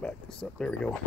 back this up. There we go.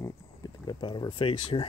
Get the lip out of her face here.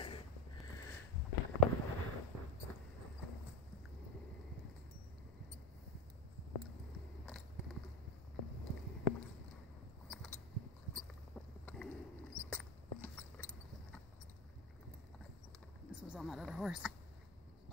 This was on that other horse.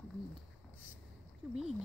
Too big. Too big.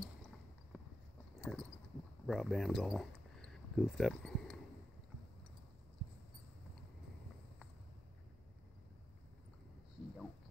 Her brow band's all goofed up. don't.